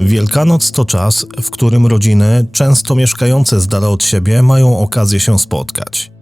Wielkanoc to czas, w którym rodziny, często mieszkające z dala od siebie, mają okazję się spotkać.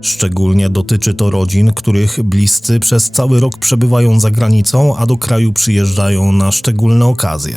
Szczególnie dotyczy to rodzin, których bliscy przez cały rok przebywają za granicą, a do kraju przyjeżdżają na szczególne okazje.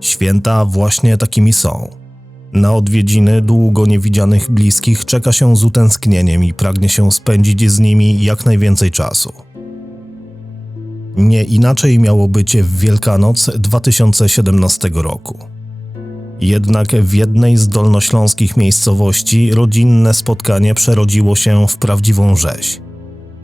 Święta właśnie takimi są. Na odwiedziny długo niewidzianych bliskich czeka się z utęsknieniem i pragnie się spędzić z nimi jak najwięcej czasu. Nie inaczej miało być w Wielkanoc 2017 roku. Jednak w jednej z dolnośląskich miejscowości rodzinne spotkanie przerodziło się w prawdziwą rzeź.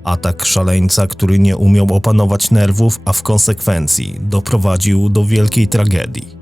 Atak szaleńca, który nie umiał opanować nerwów, a w konsekwencji doprowadził do wielkiej tragedii.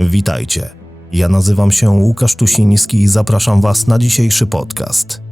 Witajcie. Ja nazywam się Łukasz Tusiński i zapraszam Was na dzisiejszy podcast.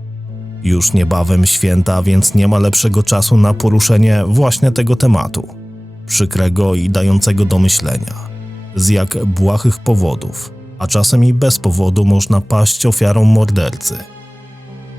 Już niebawem święta, więc nie ma lepszego czasu na poruszenie właśnie tego tematu. Przykrego i dającego do myślenia. Z jak błahych powodów, a czasem i bez powodu można paść ofiarą mordercy.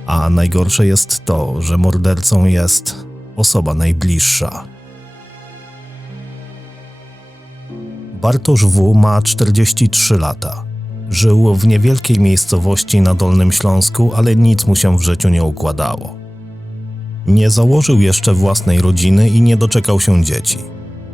A najgorsze jest to, że mordercą jest osoba najbliższa. Bartosz W. ma 43 lata. Żył w niewielkiej miejscowości na Dolnym Śląsku, ale nic mu się w życiu nie układało. Nie założył jeszcze własnej rodziny i nie doczekał się dzieci.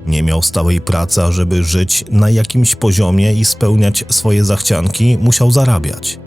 Nie miał stałej pracy, żeby żyć na jakimś poziomie i spełniać swoje zachcianki, musiał zarabiać.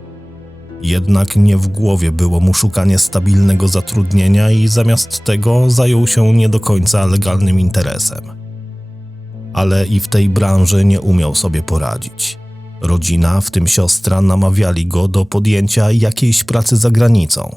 Jednak nie w głowie było mu szukanie stabilnego zatrudnienia i zamiast tego zajął się nie do końca legalnym interesem. Ale i w tej branży nie umiał sobie poradzić. Rodzina, w tym siostra, namawiali go do podjęcia jakiejś pracy za granicą.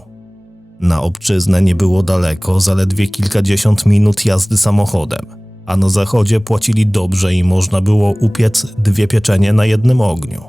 Na obczyznę nie było daleko, zaledwie kilkadziesiąt minut jazdy samochodem, a na zachodzie płacili dobrze i można było upiec dwie pieczenie na jednym ogniu.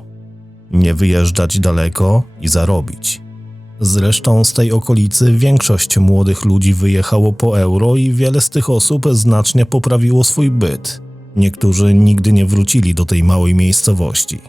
Nie wyjeżdżać daleko i zarobić. Zresztą z tej okolicy większość młodych ludzi wyjechało po euro i wiele z tych osób znacznie poprawiło swój byt. Niektórzy nigdy nie wrócili do tej małej miejscowości.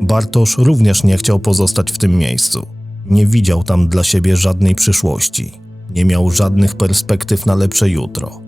Bartosz również nie chciał pozostać w tym miejscu. Nie widział tam dla siebie żadnej przyszłości. Nie miał żadnych perspektyw na lepsze jutro.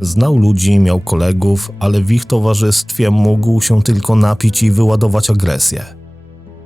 Znał ludzi, miał kolegów, ale w ich towarzystwie mógł się tylko napić i wyładować agresję.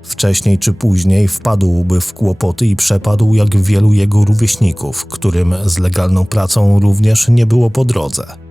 Wcześniej czy później wpadłby w kłopoty i przepadł jak wielu jego rówieśników, którym z legalną pracą również nie było po drodze.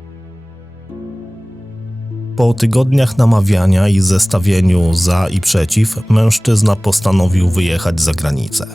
Po tygodniach namawiania i zestawieniu za i przeciw, mężczyzna postanowił wyjechać za granicę.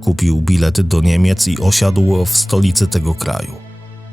Kupił bilet do Niemiec i osiadł w stolicy tego kraju.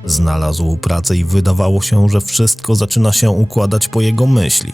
Znalazł pracę i wydawało się, że wszystko zaczyna się układać po jego myśli.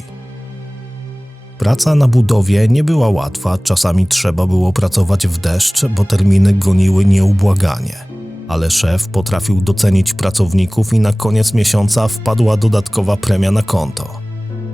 Praca na budowie nie była łatwa, czasami trzeba było pracować w deszcz, bo terminy goniły nieubłaganie ale szef potrafił docenić pracowników i na koniec miesiąca wpadła dodatkowa premia na konto.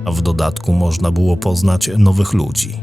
A w dodatku można było poznać nowych ludzi.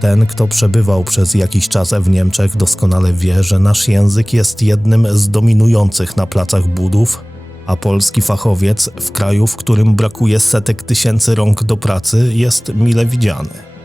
Ten, kto przebywał przez jakiś czas w Niemczech, doskonale wie, że nasz język jest jednym z dominujących na placach budów, a polski fachowiec w kraju, w którym brakuje setek tysięcy rąk do pracy, jest mile widziany.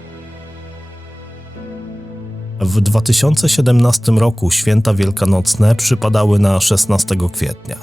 W 2017 roku święta wielkanocne przypadały na 16 kwietnia.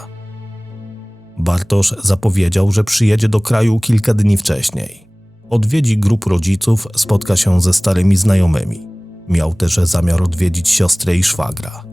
Bartosz zapowiedział, że przyjedzie do kraju kilka dni wcześniej. Odwiedzi grup rodziców, spotka się ze starymi znajomymi. Miał też zamiar odwiedzić siostrę i szwagra.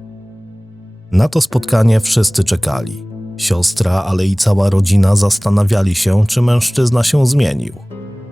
Na to spotkanie wszyscy czekali. Siostra, ale i cała rodzina zastanawiali się, czy mężczyzna się zmienił.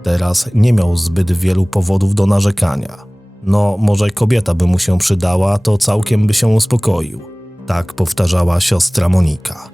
Teraz nie miał zbyt wielu powodów do narzekania no, może kobieta by mu się przydała, to całkiem by się uspokoił. Tak powtarzała siostra Monika.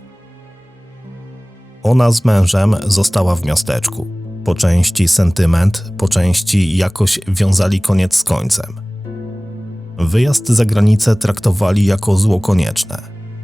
Ona z mężem została w miasteczku. Po części sentyment, po części jakoś wiązali koniec z końcem. Wyjazd za granicę traktowali jako zło konieczne.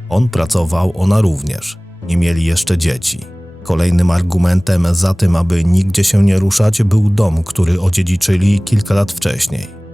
On pracował, ona również. Nie mieli jeszcze dzieci. Kolejnym argumentem za tym, aby nigdzie się nie ruszać, był dom, który odziedziczyli kilka lat wcześniej.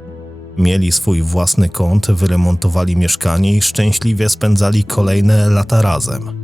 Mieli swój własny kąt, wyremontowali mieszkanie i szczęśliwie spędzali kolejne lata razem.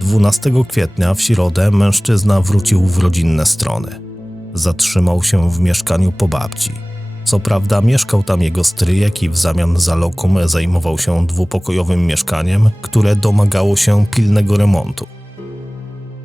12 kwietnia w środę mężczyzna wrócił w rodzinne strony. Zatrzymał się w mieszkaniu po babci. Co prawda mieszkał tam jego stryjek i w zamian za lokum zajmował się dwupokojowym mieszkaniem, które domagało się pilnego remontu.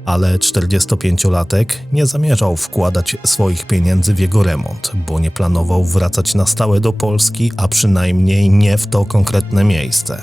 Ale 45-latek nie zamierzał wkładać swoich pieniędzy w jego remont, bo nie planował wracać na stałe do Polski, a przynajmniej nie w to konkretne miejsce.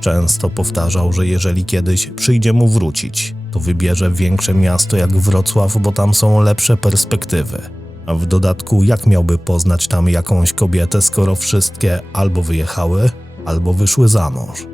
Często powtarzał, że jeżeli kiedyś przyjdzie mu wrócić, to wybierze większe miasto jak Wrocław, bo tam są lepsze perspektywy. A w dodatku, jak miałby poznać tam jakąś kobietę, skoro wszystkie albo wyjechały, albo wyszły za mąż?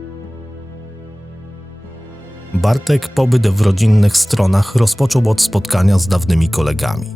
Bartek pobyt w rodzinnych stronach rozpoczął od spotkania z dawnymi kolegami.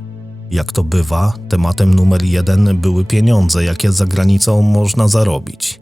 Jak to bywa, tematem numer jeden były pieniądze, jakie za granicą można zarobić.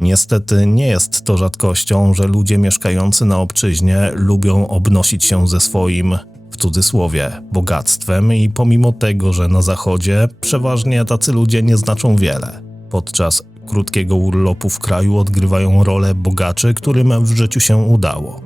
Niestety nie jest to rzadkością, że ludzie mieszkający na obczyźnie lubią obnosić się ze swoim, w cudzysłowie, bogactwem i pomimo tego, że na zachodzie przeważnie tacy ludzie nie znaczą wiele. Podczas krótkiego urlopu w kraju odgrywają rolę bogaczy, którym w życiu się udało.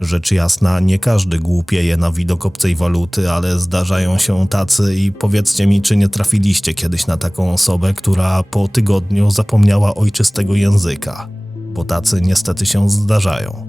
Rzecz jasna, nie każdy głupieje na widok obcej waluty, ale zdarzają się tacy i powiedzcie mi, czy nie trafiliście kiedyś na taką osobę, która po tygodniu zapomniała ojczystego języka, bo tacy niestety się zdarzają.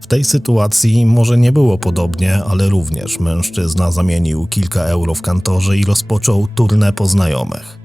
W tej sytuacji może nie było podobnie, ale również mężczyzna zamienił kilka euro w kantorze i rozpoczął turnę po znajomych.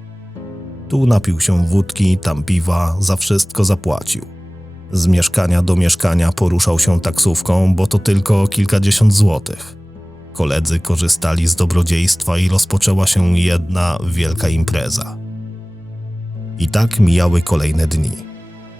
Tu napił się wódki, tam piwa, za wszystko zapłacił. Z mieszkania do mieszkania poruszał się taksówką, bo to tylko kilkadziesiąt złotych. Koledzy korzystali z dobrodziejstwa i rozpoczęła się jedna wielka impreza. I tak mijały kolejne dni.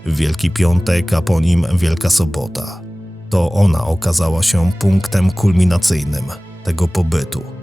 Wielki Piątek, a po nim Wielka Sobota. To ona okazała się punktem kulminacyjnym tego pobytu.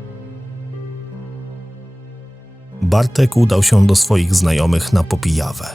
Bartek udał się do swoich znajomych na popijawę.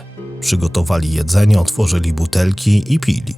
Przygotowali jedzenie, otworzyli butelki i pili.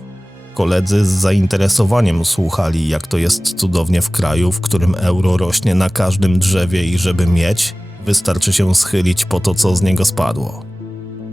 Koledzy z zainteresowaniem słuchali, jak to jest cudownie w kraju, w którym euro rośnie na każdym drzewie i żeby mieć, wystarczy się schylić po to, co z niego spadło.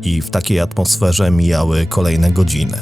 I w takiej atmosferze mijały kolejne godziny.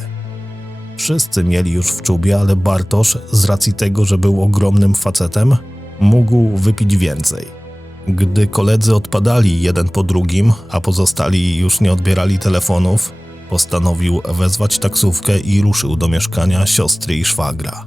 Wszyscy mieli już w czubie, ale Bartosz, z racji tego, że był ogromnym facetem, mógł wypić więcej. Gdy koledzy odpadali jeden po drugim, a pozostali już nie odbierali telefonów, postanowił wezwać taksówkę i ruszył do mieszkania siostry i szwagra.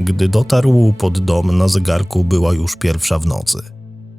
Gdy dotarł pod dom, na zegarku była już pierwsza w nocy.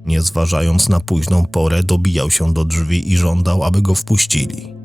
Nie zważając na późną porę, dobijał się do drzwi i żądał, aby go wpuścili.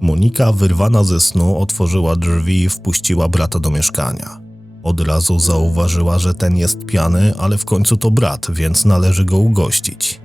Monika, wyrwana ze snu, otworzyła drzwi i wpuściła brata do mieszkania. Od razu zauważyła, że ten jest piany, ale w końcu to brat, więc należy go ugościć.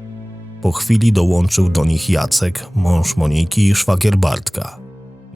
Po chwili dołączył do nich Jacek, mąż Moniki i szwagier Bartka.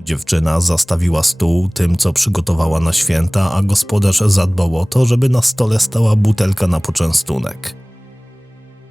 Dziewczyna zastawiła stół tym, co przygotowała na święta, a gospodarz zadbał o to, żeby na stole stała butelka na poczęstunek.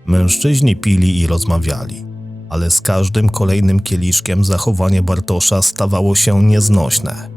Mężczyźni pili i rozmawiali, ale z każdym kolejnym kieliszkiem zachowanie Bartosza stawało się nieznośne.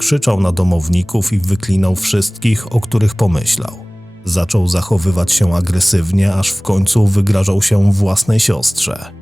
Krzyczał na domowników i wyklinał wszystkich, o których pomyślał. Zaczął zachowywać się agresywnie, aż w końcu wygrażał się własnej siostrze.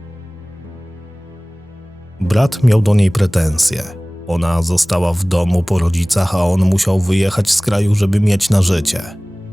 Brat miał do niej pretensje. Ona została w domu po rodzicach, a on musiał wyjechać z kraju, żeby mieć na życie.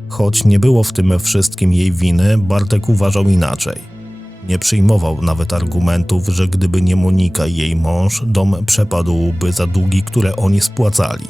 Choć nie było w tym wszystkim jej winy, Bartek uważał inaczej. Nie przyjmował nawet argumentów, że gdyby nie Monika i jej mąż, dom przepadłby za długi, które oni spłacali.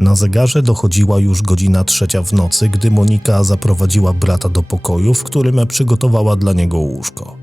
Na zegarze dochodziła już godzina trzecia w nocy, gdy Monika zaprowadziła brata do pokoju, w którym przygotowała dla niego łóżko.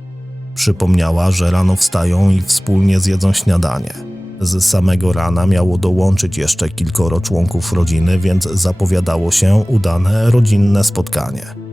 Przypomniała, że rano wstają i wspólnie zjedzą śniadanie. Z samego rana miało dołączyć jeszcze kilkoro członków rodziny, więc zapowiadało się udane rodzinne spotkanie.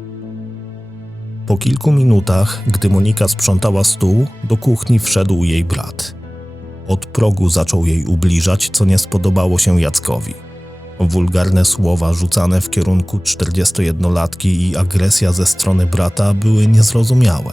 Po kilku minutach, gdy Monika sprzątała stół, do kuchni wszedł jej brat. Od progu zaczął jej ubliżać, co nie spodobało się Jackowi. Wulgarne słowa rzucane w kierunku 41-latki i agresja ze strony brata były niezrozumiałe.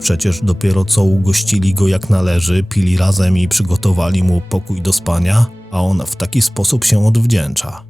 Przecież dopiero co ugościli go jak należy, pili razem i przygotowali mu pokój do spania, a on w taki sposób się odwdzięcza.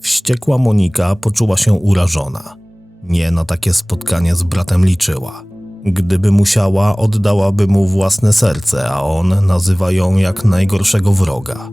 Wściekła Monika poczuła się urażona. Nie na takie spotkanie z bratem liczyła. Gdyby musiała, oddałaby mu własne serce, a on nazywa ją jak najgorszego wroga.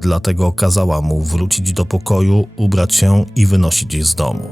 Dlatego kazała mu wrócić do pokoju, ubrać się i wynosić z domu.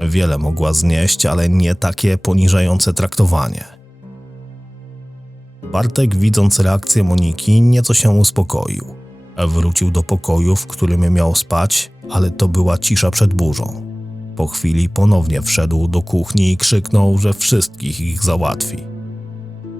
Wiele mogła znieść, ale nie takie poniżające traktowanie. Bartek, widząc reakcję Moniki, nieco się uspokoił. Wrócił do pokoju, w którym miał spać, ale to była cisza przed burzą. Po chwili ponownie wszedł do kuchni i krzyknął, że wszystkich ich załatwi.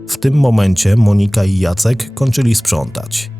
W tym momencie Monika i Jacek kończyli sprzątać.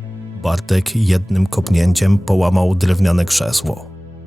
Bartek jednym kopnięciem połamał drewniane krzesło.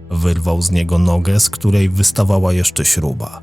Wyrwał z niego nogę, z której wystawała jeszcze śruba.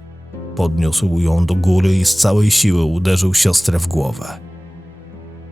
Podniósł ją do góry i z całej siły uderzył siostrę w głowę.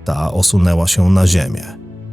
Ta osunęła się na ziemię.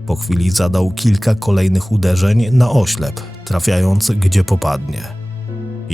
Po chwili zadał kilka kolejnych uderzeń na oślep, trafiając gdzie popadnie.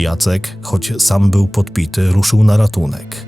Jacek, choć sam był podpity, ruszył na ratunek.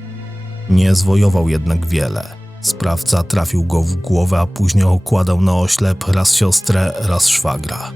Nie zwojował jednak wiele. Sprawca trafił go w głowę, a później okładał na oślep raz siostrę, raz szwagra.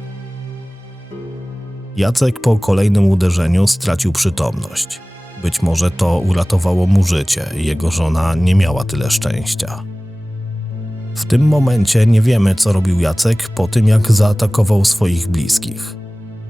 Jacek po kolejnym uderzeniu stracił przytomność. Być może to uratowało mu życie, jego żona nie miała tyle szczęścia. W tym momencie nie wiemy, co robił Jacek po tym, jak zaatakował swoich bliskich.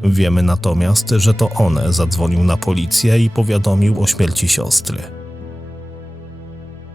Wiemy natomiast, że to on zadzwonił na policję i powiadomił o śmierci siostry.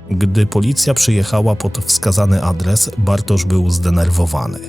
Gdy policja przyjechała pod wskazany adres, Bartosz był zdenerwowany.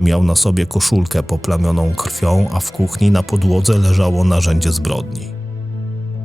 Miał na sobie koszulkę poplamioną krwią, a w kuchni na podłodze leżało narzędzie zbrodni.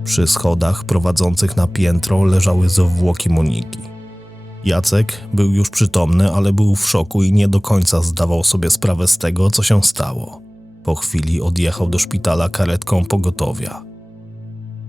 Przy schodach prowadzących na piętro leżały zwłoki Moniki. Jacek był już przytomny, ale był w szoku i nie do końca zdawał sobie sprawę z tego, co się stało. Po chwili odjechał do szpitala karetką pogotowia.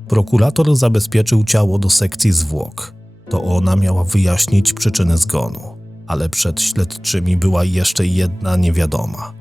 Prokurator zabezpieczył ciało do sekcji zwłok. To ona miała wyjaśnić przyczyny zgonu, ale przed śledczymi była jeszcze jedna niewiadoma.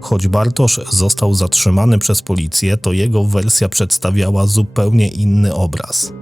Choć Bartosz został zatrzymany przez policję, to jego wersja przedstawiała zupełnie inny obraz.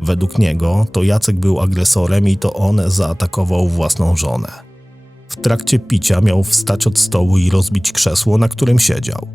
Według niego to Jacek był agresorem i to on zaatakował własną żonę. W trakcie picia miał wstać od stołu i rozbić krzesło, na którym siedział.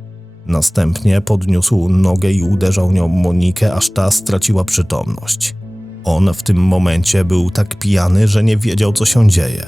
Następnie podniósł nogę i uderzał nią Monikę, aż ta straciła przytomność. On w tym momencie był tak pijany, że nie wiedział, co się dzieje.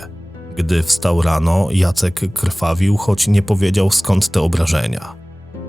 Gdy wstał rano, Jacek krwawił, choć nie powiedział skąd te obrażenia.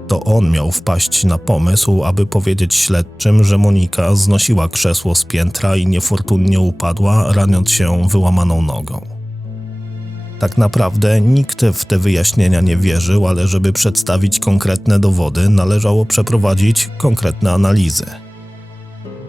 To on miał wpaść na pomysł, aby powiedzieć śledczym, że Monika znosiła krzesło z piętra i niefortunnie upadła, raniąc się wyłamaną nogą. Tak naprawdę nikt w te wyjaśnienia nie wierzył, ale żeby przedstawić konkretne dowody, należało przeprowadzić konkretne analizy.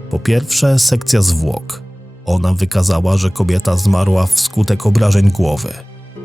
Po pierwsze, sekcja zwłok. Ona wykazała, że kobieta zmarła wskutek obrażeń głowy,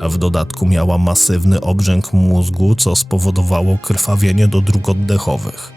a w dodatku miała masywny obrzęk mózgu, co spowodowało krwawienie do dróg oddechowych.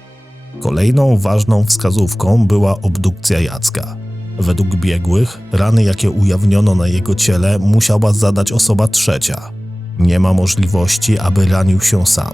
Kolejną ważną wskazówką była obdukcja Jacka. Według biegłych, rany, jakie ujawniono na jego ciele, musiała zadać osoba trzecia. Nie ma możliwości, aby ranił się sam.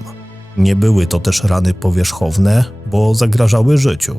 Nie były to też rany powierzchowne, bo zagrażały życiu.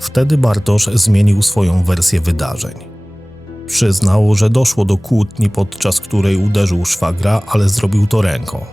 Wtedy Bartosz zmienił swoją wersję wydarzeń. Przyznał, że doszło do kłótni, podczas której uderzył szwagra, ale zrobił to ręką.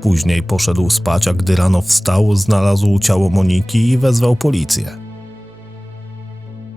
Później poszedł spać, a gdy rano wstał, znalazł ciało Moniki i wezwał policję.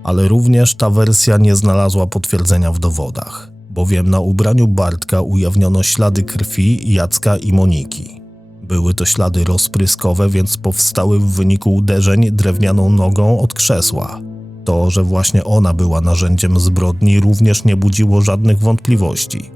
Ale również ta wersja nie znalazła potwierdzenia w dowodach, bowiem na ubraniu Bartka ujawniono ślady krwi Jacka i Moniki. Były to ślady rozpryskowe, więc powstały w wyniku uderzeń drewnianą nogą od krzesła. To, że właśnie ona była narzędziem zbrodni, również nie budziło żadnych wątpliwości.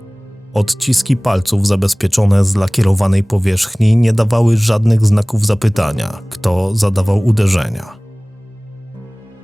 Odciski palców zabezpieczone z lakierowanej powierzchni nie dawały żadnych znaków zapytania, kto zadawał uderzenia.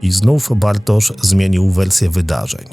I znów Bartosz zmienił wersję wydarzeń.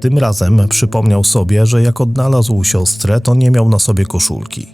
Tym razem przypomniał sobie, że jak odnalazł siostrę, to nie miał na sobie koszulki.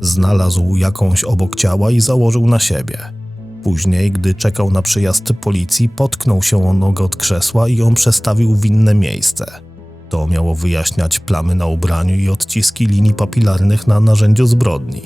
Znalazł jakąś obok ciała i założył na siebie. Później, gdy czekał na przyjazd policji, potknął się o nogę od krzesła i ją przestawił w inne miejsce. To miało wyjaśniać plamy na ubraniu i odciski linii papilarnych na narzędziu zbrodni.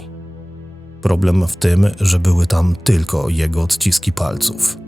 Problem w tym, że były tam tylko jego odciski palców.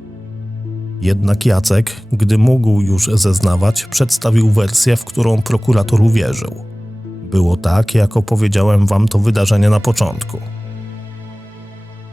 Jednak Jacek, gdy mógł już zeznawać, przedstawił wersję, w którą prokurator uwierzył. Było tak, jak opowiedziałem wam to wydarzenie na początku.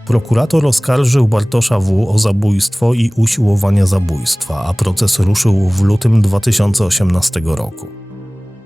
Prokurator oskarżył Bartosza W. o zabójstwo i usiłowanie zabójstwa, a proces ruszył w lutym 2018 roku.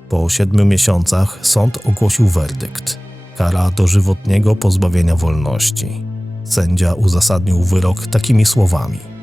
Po siedmiu miesiącach sąd ogłosił werdykt. Kara dożywotniego pozbawienia wolności. Sędzia uzasadnił wyrok takimi słowami.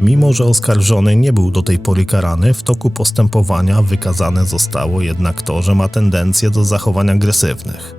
Mimo, że oskarżony nie był do tej pory karany, w toku postępowania wykazane zostało jednak to, że ma tendencję do zachowań agresywnych.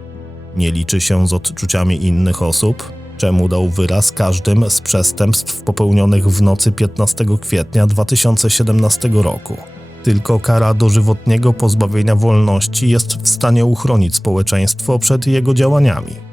Nie liczy się z odczuciami innych osób, czemu dał wyraz każdym z przestępstw popełnionych w nocy 15 kwietnia 2017 roku. Tylko kara dożywotniego pozbawienia wolności jest w stanie uchronić społeczeństwo przed jego działaniami.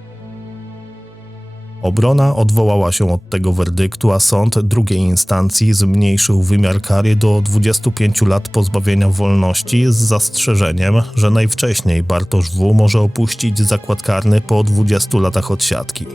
Obrona odwołała się od tego werdyktu, a sąd drugiej instancji zmniejszył wymiar kary do 25 lat pozbawienia wolności z zastrzeżeniem, że najwcześniej Bartosz W. może opuścić zakład karny po 20 latach odsiadki.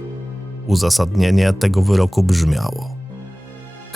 Uzasadnienie tego wyroku brzmiało: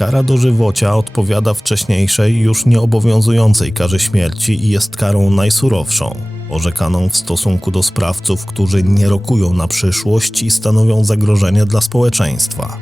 Kara dożywocia odpowiada wcześniejszej, już nieobowiązującej karze śmierci i jest karą najsurowszą, orzekaną w stosunku do sprawców, którzy nie rokują na przyszłość i stanowią zagrożenie dla społeczeństwa.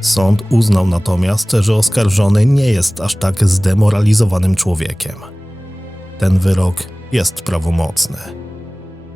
Sąd uznał natomiast, że oskarżony nie jest aż tak zdemoralizowanym człowiekiem. Ten wyrok jest prawomocny.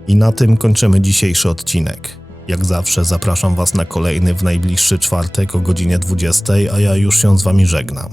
I na tym kończymy dzisiejszy odcinek. Jak zawsze zapraszam Was na kolejny w najbliższy czwartek o godzinie 20, a ja już się z Wami żegnam.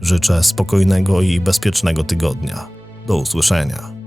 Życzę spokojnego i bezpiecznego tygodnia. Do usłyszenia.